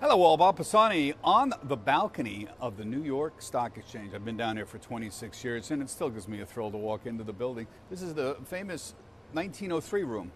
Hello, all. Bob Pisani on the balcony of the New York Stock Exchange. I've been down here for 26 years, and it still gives me a thrill to walk into the building. This is the famous 1903 room.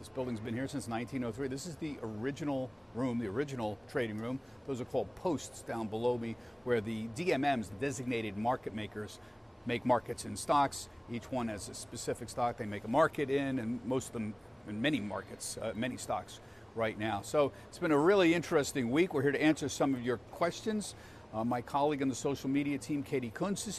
This building's been here since 1903. This is the original room, the original trading room. Those are called posts down below me, where the DMMs, the designated market makers, make markets in stocks. Each one has a specific stock they make a market in, and most of them in many markets, uh, many stocks right now. So it's been a really interesting week. We're here to answer some of your questions. Uh, my colleague on the social media team, Katie Kunz, is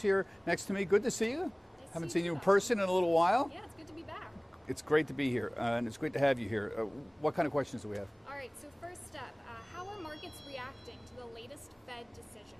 here next to me. Good to see you. Nice Haven't see seen you in person in a little while. Yeah, it's good to be back. It's great to be here, uh, and it's great to have you here. Uh, what kind of questions do we have? All right, so first up, uh, how are markets reacting to the latest Fed decision?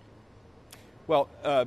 Well, uh,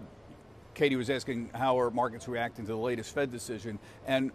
Katie was asking how are markets reacting to the latest Fed decision, and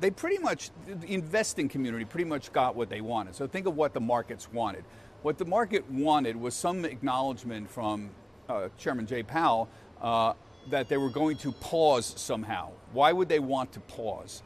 they pretty much, the investing community pretty much got what they wanted. So think of what the markets wanted. What the market wanted was some acknowledgement from uh, Chairman Jay Powell uh, that they were going to pause somehow. Why would they want to pause?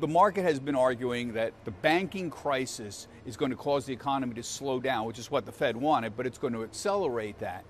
the market has been arguing that the banking crisis is going to cause the economy to slow down, which is what the Fed wanted, but it's going to accelerate that.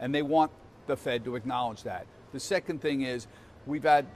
And they want the Fed to acknowledge that. The second thing is we've had,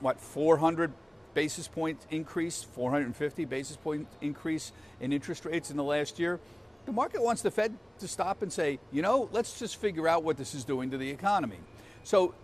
what, 400 basis point increase, 450 basis point increase in interest rates in the last year. The market wants the Fed to stop and say, you know, let's just figure out what this is doing to the economy. So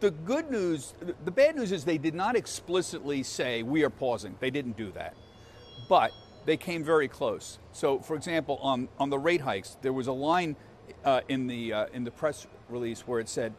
the good news, the bad news is they did not explicitly say we are pausing. They didn't do that. But they came very close. So, for example, on, on the rate hikes, there was a line uh, in, the, uh, in the press release where it said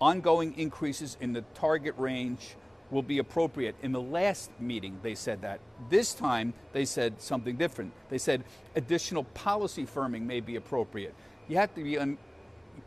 ongoing increases in the target range will be appropriate. In the last meeting, they said that. This time, they said something different. They said additional policy firming may be appropriate. You have to be un-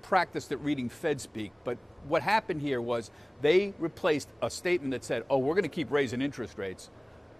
practiced at reading Fed speak, but what happened here was they replaced a statement that said, oh, we're going to keep raising interest rates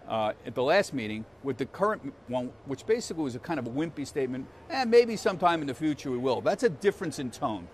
uh, at the last meeting with the current one, which basically was a kind of a wimpy statement, and eh, maybe sometime in the future we will. That's a difference in tone.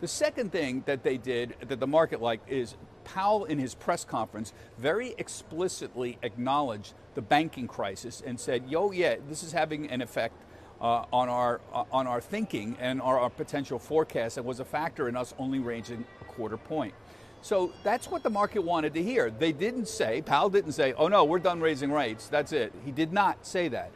The second thing that they did that the market liked is Powell, in his press conference, very explicitly acknowledged the banking crisis and said, yo, yeah, this is having an effect uh, on our uh, on our thinking and our, our potential forecast that was a factor in us only raising a quarter point. So that's what the market wanted to hear. They didn't say, Powell didn't say, oh no, we're done raising rates. That's it. He did not say that.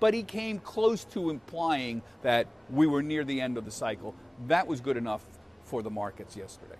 But he came close to implying that we were near the end of the cycle. That was good enough for the markets yesterday.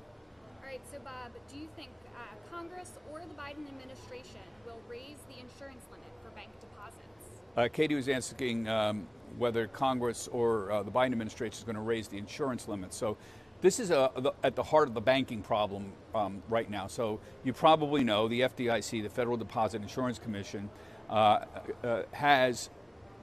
All right, so Bob, do you think uh, Congress or the Biden administration will raise the insurance limit for bank deposits? Uh, Katie was asking um, whether Congress or uh, the Biden administration is going to raise the insurance limit. So this is a, the, at the heart of the banking problem um, right now. So you probably know the FDIC, the Federal Deposit Insurance Commission, uh, uh, has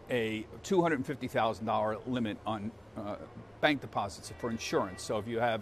a $250,000 limit on uh, bank deposits for insurance. So if you have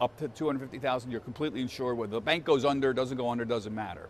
up to 250,000, you're completely insured. Whether the bank goes under, doesn't go under, doesn't matter.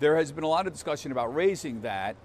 There has been a lot of discussion about raising that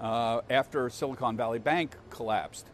uh, after Silicon Valley Bank collapsed.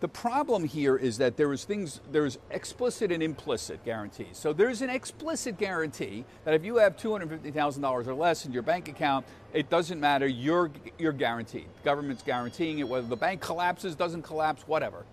The problem here is that there is things there's explicit and implicit guarantees. So there's an explicit guarantee that if you have $250,000 or less in your bank account, it doesn't matter, you're you're guaranteed. The government's guaranteeing it whether the bank collapses, doesn't collapse, whatever.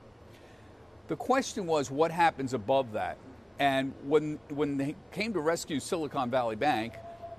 The question was what happens above that? And when when they came to rescue Silicon Valley Bank,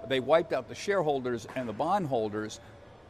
they wiped out the shareholders and the bondholders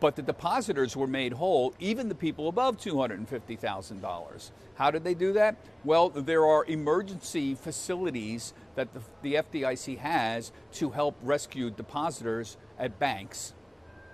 but the depositors were made whole, even the people above $250,000. How did they do that? Well, there are emergency facilities that the, the FDIC has to help rescue depositors at banks,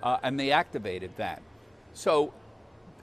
uh, and they activated that. So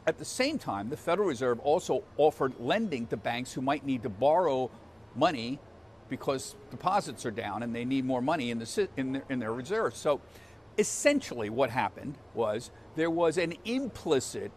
at the same time, the Federal Reserve also offered lending to banks who might need to borrow money because deposits are down and they need more money in, the, in, their, in their reserves. So essentially what happened was there was an implicit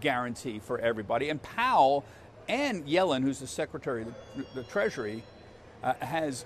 guarantee for everybody. And Powell and Yellen, who's the Secretary of the, the Treasury, uh, has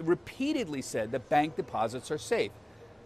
repeatedly said that bank deposits are safe.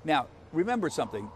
Now, remember something.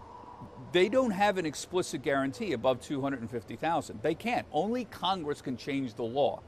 They don't have an explicit guarantee above 250,000. They can't. Only Congress can change the law.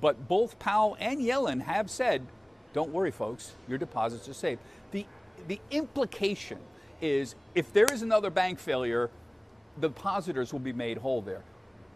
But both Powell and Yellen have said, don't worry folks, your deposits are safe. The the implication is if there is another bank failure, the depositors will be made whole there.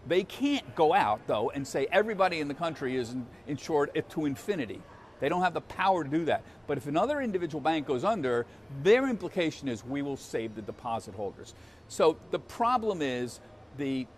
They can't go out, though, and say everybody in the country is insured to infinity. They don't have the power to do that. But if another individual bank goes under, their implication is we will save the deposit holders. So the problem is the,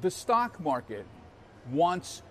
the stock market wants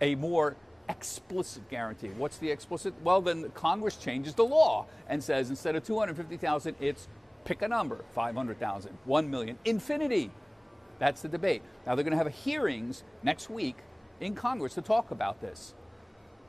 a more explicit guarantee. What's the explicit? Well, then Congress changes the law and says instead of 250,000, it's pick a number, 500,000, 1 million, infinity. That's the debate. Now they're going to have hearings next week in Congress to talk about this.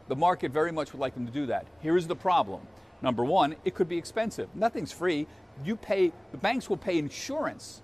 The market very much would like them to do that. Here is the problem. Number one, it could be expensive. Nothing's free. You pay, the banks will pay insurance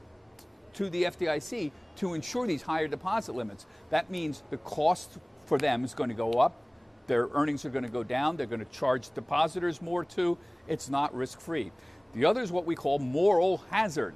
to the FDIC to insure these higher deposit limits. That means the cost for them is going to go up. Their earnings are going to go down. They're going to charge depositors more too. It's not risk free. The other is what we call moral hazard.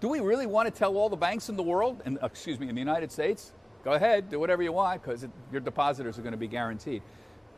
Do we really want to tell all the banks in the world, and excuse me, in the United States, go ahead, do whatever you want because your depositors are going to be guaranteed.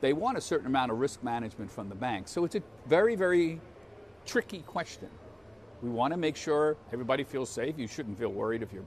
They want a certain amount of risk management from the bank. So it's a very, very tricky question. We want to make sure everybody feels safe. You shouldn't feel worried if your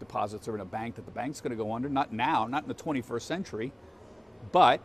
deposits are in a bank that the bank's going to go under. Not now, not in the 21st century, but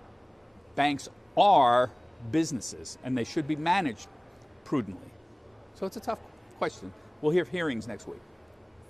banks are businesses and they should be managed prudently. So it's a tough question. We'll hear hearings next week.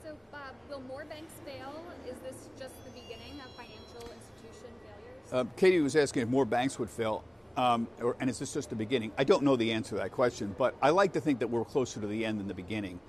So, Bob, will more banks fail? Is this just the beginning of financial institution failures? Uh, Katie was asking if more banks would fail. Um, or, and is this just the beginning? I don't know the answer to that question, but I like to think that we're closer to the end than the beginning.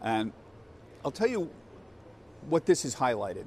And I'll tell you what this has highlighted.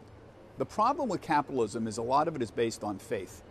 The problem with capitalism is a lot of it is based on faith.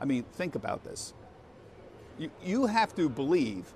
I mean, think about this. You, you have to believe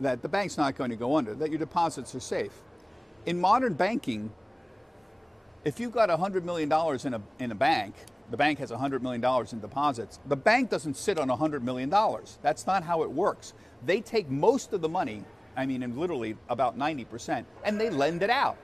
that the bank's not going to go under, that your deposits are safe. In modern banking, if you've got $100 million in a, in a bank, the bank has $100 million in deposits, the bank doesn't sit on $100 million. That's not how it works. They take most of the money, I mean, and literally about 90%, and they lend it out.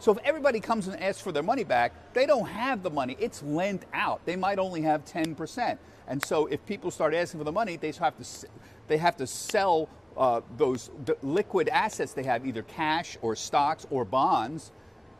So if everybody comes and asks for their money back, they don't have the money. It's lent out. They might only have 10%. And so if people start asking for the money, they have to, they have to sell uh, those liquid assets they have, either cash or stocks or bonds.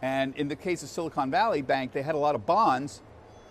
And in the case of Silicon Valley Bank, they had a lot of bonds,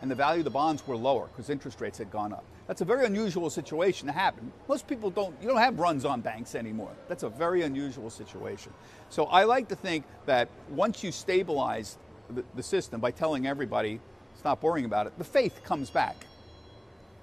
and the value of the bonds were lower because interest rates had gone up. That's a very unusual situation to happen. Most people don't, you don't have runs on banks anymore. That's a very unusual situation. So I like to think that once you stabilize the, the system by telling everybody, stop worrying about it, the faith comes back.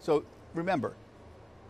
So remember,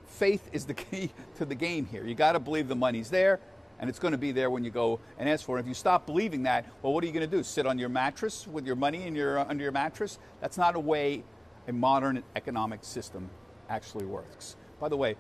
faith is the key to the game here. You got to believe the money's there, and it's going to be there when you go and ask for it. If you stop believing that, well, what are you going to do? Sit on your mattress with your money in your, under your mattress? That's not a way a modern economic system actually works. By the way,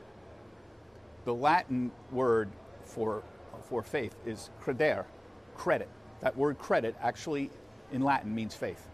the Latin word for, for faith is credere, credit. That word credit actually in Latin means faith.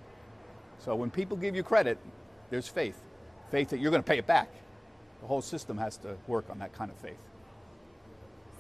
So when people give you credit, there's faith. Faith that you're going to pay it back. The whole system has to work on that kind of faith.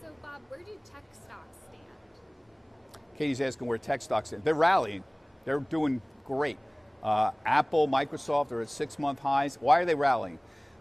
So, Bob, where do tech stocks stand? Katie's asking where tech stocks stand. They're rallying. They're doing great. Uh, Apple, Microsoft are at six month highs. Why are they rallying?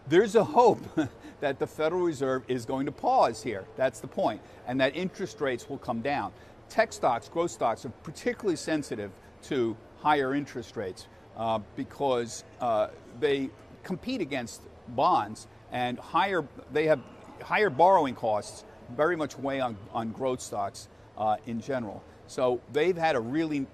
There's a hope that the Federal Reserve is going to pause here. That's the. And that interest rates will come down. Tech stocks, growth stocks, are particularly sensitive to higher interest rates uh, because uh, they compete against bonds and higher, they have higher borrowing costs very much weigh on, on growth stocks uh, in general. So they've had a really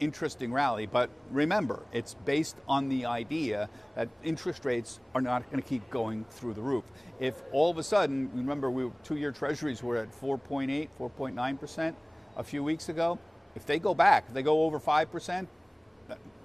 interesting rally. But remember, it's based on the idea that interest rates are not going to keep going through the roof. If all of a sudden, remember, we two-year treasuries were at 4.8, 4.9 percent a few weeks ago. If they go back, if they go over five percent,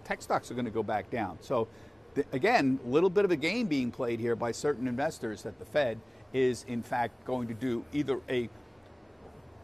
tech stocks are going to go back down. So the, again, a little bit of a game being played here by certain investors that the Fed is in fact going to do either a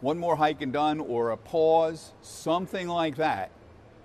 one more hike and done or a pause, something like that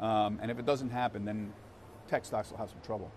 um, and if it doesn't happen, then tech stocks will have some trouble.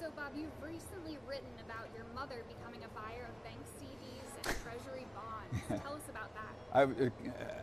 So, Bob, you've recently written about your mother becoming a buyer of bank CDs and treasury bonds. Tell us about that. I've,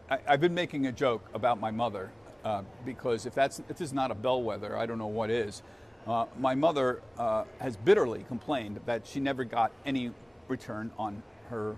uh, I've been making a joke about my mother uh, because if that's if this is not a bellwether, I don't know what is. Uh, my mother uh, has bitterly complained that she never got any return on her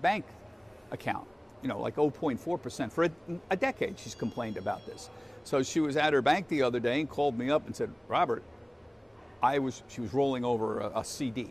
bank account. You know, like 0.4% for a, a decade. She's complained about this. So she was at her bank the other day and called me up and said, Robert, I was, she was rolling over a, a CD.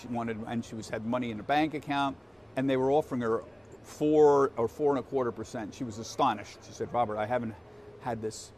She wanted, and she was had money in a bank account, and they were offering her four or four and a quarter percent. She was astonished. She said, Robert, I haven't had this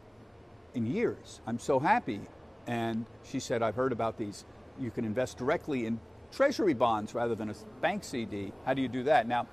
in years. I'm so happy. And she said, I've heard about these. You can invest directly in treasury bonds rather than a bank CD. How do you do that? Now,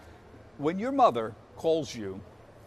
when your mother calls you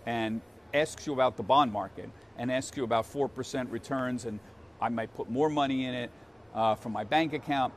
and asks you about the bond market and ask you about 4% returns and I might put more money in it uh, from my bank account,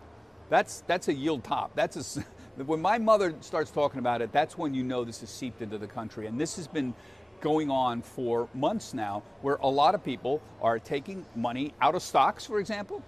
that's, that's a yield top. That's a, when my mother starts talking about it, that's when you know this is seeped into the country. And this has been going on for months now, where a lot of people are taking money out of stocks, for example,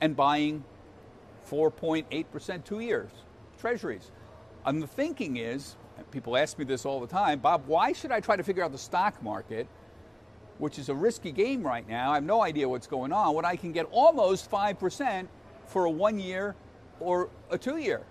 and buying 4.8% two years treasuries. And the thinking is, people ask me this all the time, Bob, why should I try to figure out the stock market, which is a risky game right now? I have no idea what's going on, when I can get almost 5% for a one year or a two year?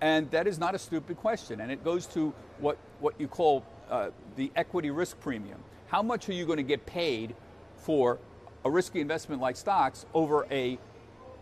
And that is not a stupid question. And it goes to what, what you call uh, the equity risk premium. How much are you going to get paid for a risky investment like stocks over a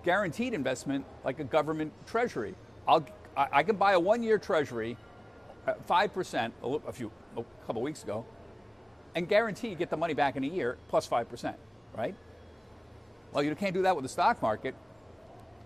guaranteed investment like a government treasury? I'll, I can buy a one year treasury, 5% a, few, a couple weeks ago, and guarantee you get the money back in a year plus 5%, right? Well, you can't do that with the stock market.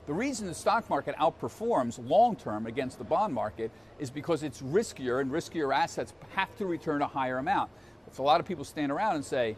The reason the stock market outperforms long term against the bond market is because it's riskier and riskier assets have to return a higher amount. If a lot of people stand around and say,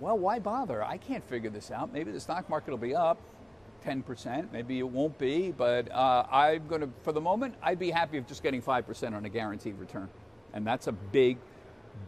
well, why bother? I can't figure this out. Maybe the stock market will be up 10%, maybe it won't be, but uh, I'm going to, for the moment, I'd be happy of just getting 5% on a guaranteed return. And that's a big,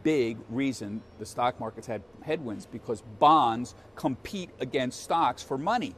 big reason the stock market's had headwinds because bonds compete against stocks for money.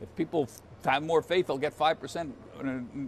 If people have more faith, they'll get 5%,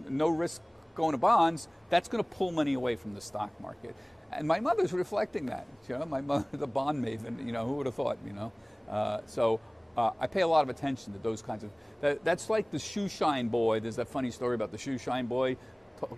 no risk going to bonds, that's going to pull money away from the stock market. And my mother's reflecting that. You know, my mother, the bond maven. You know, who would have thought? You know, uh, so uh, I pay a lot of attention to those kinds of. That, that's like the shoe shine boy. There's that funny story about the shoe shine boy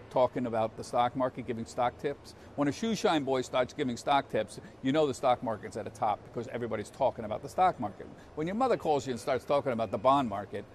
talking about the stock market, giving stock tips. When a shoe shine boy starts giving stock tips, you know the stock market's at a top because everybody's talking about the stock market. When your mother calls you and starts talking about the bond market,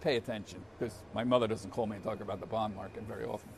pay attention because my mother doesn't call me and talk about the bond market very often.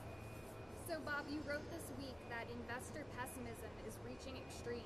So, Bob, you wrote this week that investor pessimism is reaching extremes.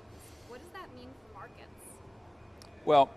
What does that mean for markets? Well,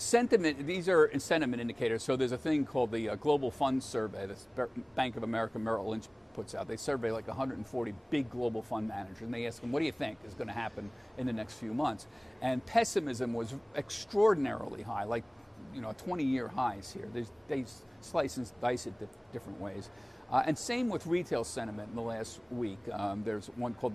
sentiment, these are sentiment indicators. So there's a thing called the uh, Global Fund Survey that Bank of America Merrill Lynch puts out. They survey like 140 big global fund managers and they ask them, what do you think is going to happen in the next few months? And pessimism was extraordinarily high, like you know 20 year highs here. There's, they slice and dice it different ways. Uh, and same with retail sentiment in the last week. Um, there's one called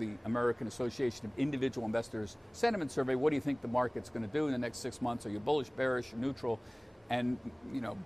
the American Association of Individual Investors Sentiment Survey. What do you think the market's going to do in the next six months? Are you bullish, bearish, neutral? And you know,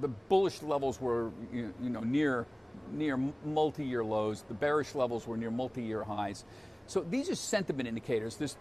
the bullish levels were you know near near multi-year lows. The bearish levels were near multi-year highs. So these are sentiment indicators. There's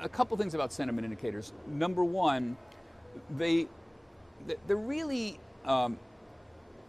a couple things about sentiment indicators. Number one, they they're really um,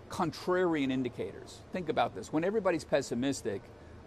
contrarian indicators. Think about this. When everybody's pessimistic,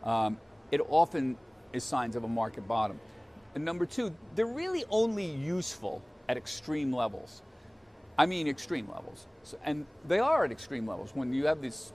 um, it often is signs of a market bottom. And number two, they're really only useful at extreme levels. I mean, extreme levels. So, and they are at extreme levels. When you have this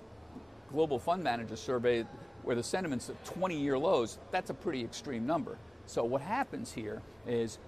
global fund manager survey where the sentiment's at 20 year lows, that's a pretty extreme number. So, what happens here is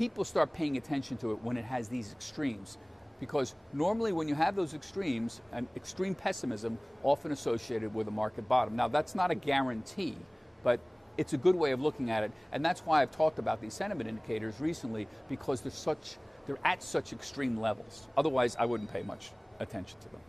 people start paying attention to it when it has these extremes. Because normally, when you have those extremes, an extreme pessimism often associated with a market bottom. Now, that's not a guarantee, but it's a good way of looking at it. And that's why I've talked about these sentiment indicators recently, because they're such they're at such extreme levels. Otherwise, I wouldn't pay much attention to them.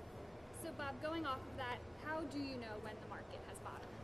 So, Bob, going off of that, how do you know when the market?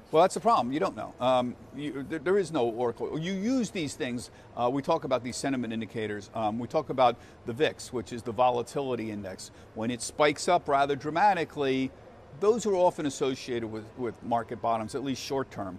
Well, that's the problem. You don't know. Um, you, there, there is no oracle. You use these things. Uh, we talk about these sentiment indicators. Um, we talk about the VIX, which is the volatility index. When it spikes up rather dramatically, those are often associated with, with market bottoms, at least short term.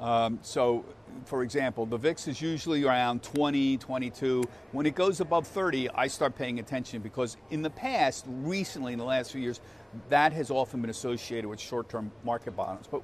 Um, so, for example, the VIX is usually around 20, 22. When it goes above 30, I start paying attention because in the past, recently in the last few years, that has often been associated with short term market bottoms. But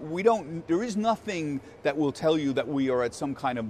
we don't, there is nothing that will tell you that we are at some kind of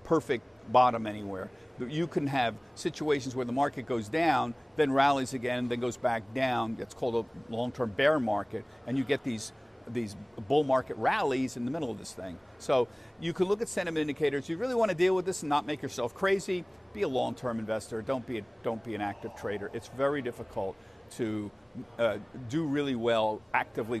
perfect bottom anywhere. You can have situations where the market goes down, then rallies again, then goes back down. It's called a long term bear market, and you get these these bull market rallies in the middle of this thing. So you can look at sentiment indicators. You really want to deal with this and not make yourself crazy. Be a long-term investor. Don't be a, don't be an active trader. It's very difficult to uh, do really well actively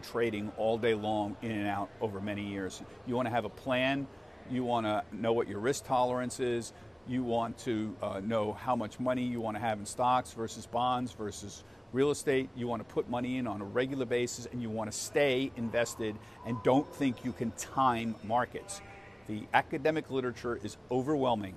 trading all day long in and out over many years. You want to have a plan. You want to know what your risk tolerance is. You want to uh, know how much money you want to have in stocks versus bonds versus real estate. You want to put money in on a regular basis and you want to stay invested and don't think you can time markets. The academic literature is overwhelming.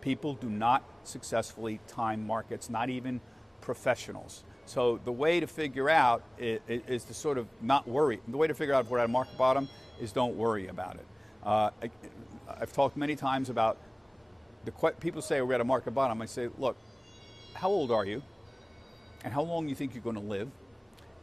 People do not successfully time markets, not even professionals. So the way to figure out is, to sort of not worry. The way to figure out if we're at a market bottom is don't worry about it. Uh, I, have talked many times about the people say we're at a market bottom. I say, look, how old are you? And how long you think you're going to live,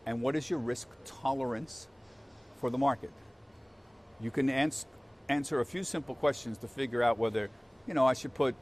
and what is your risk tolerance for the market. You can ans- answer a few simple questions to figure out whether, you know, I should put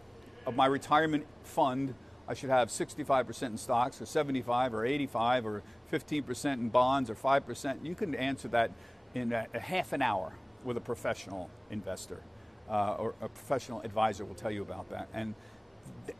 of my retirement fund, I should have 65% in stocks, or 75, or 85, or 15% in bonds, or 5%. You can answer that in a, a half an hour with a professional investor uh, or a professional advisor will tell you about that. And th-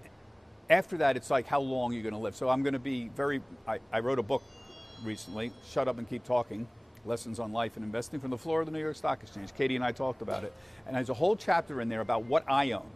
after that, it's like how long you're going to live. So I'm going to be very. I, I, wrote a book recently, "Shut Up and Keep Talking: Lessons on Life and Investing" from the floor of the New York Stock Exchange. Katie and I talked about it, and there's a whole chapter in there about what I own,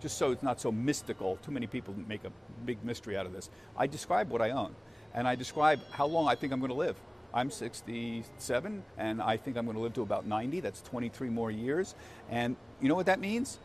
just so it's not so mystical. Too many people make a big mystery out of this. I describe what I own, and I describe how long I think I'm going to live. I'm 67, and I think I'm going to live to about 90. That's 23 more years. And you know what that means?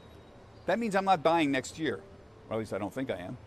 That means I'm not buying next year. Or at least I don't think I am.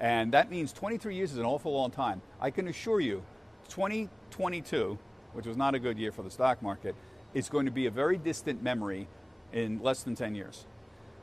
And that means 23 years is an awful long time. I can assure you, 2022, which was not a good year for the stock market, is going to be a very distant memory in less than 10 years.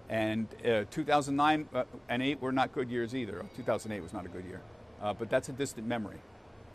And uh, 2009 uh, and 8 were not good years either. 2008 was not a good year. Uh, but that's a distant memory.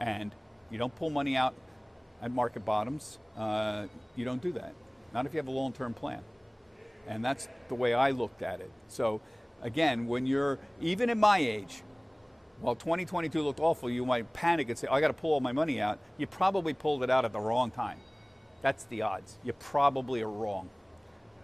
And you don't pull money out at market bottoms. Uh, you don't do that. Not if you have a long term plan. And that's the way I looked at it. So again, when you're even at my age, while 2022 looked awful, you might panic and say, oh, I got to pull all my money out. You probably pulled it out at the wrong time. That's the odds. You probably are wrong.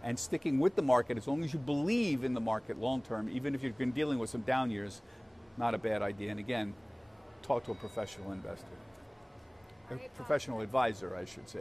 And sticking with the market, as long as you believe in the market long term, even if you've been dealing with some down years, not a bad idea. And again, talk to a professional investor, a professional advisor, I should say.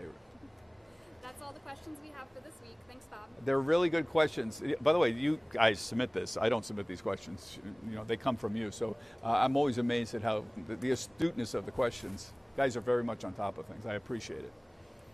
That's all the questions we have for this week. Thanks, Bob. They're really good questions. By the way, you guys submit this. I don't submit these questions. You know, they come from you. So uh, I'm always amazed at how the, the astuteness of the questions. Guys are very much on top of things. I appreciate it.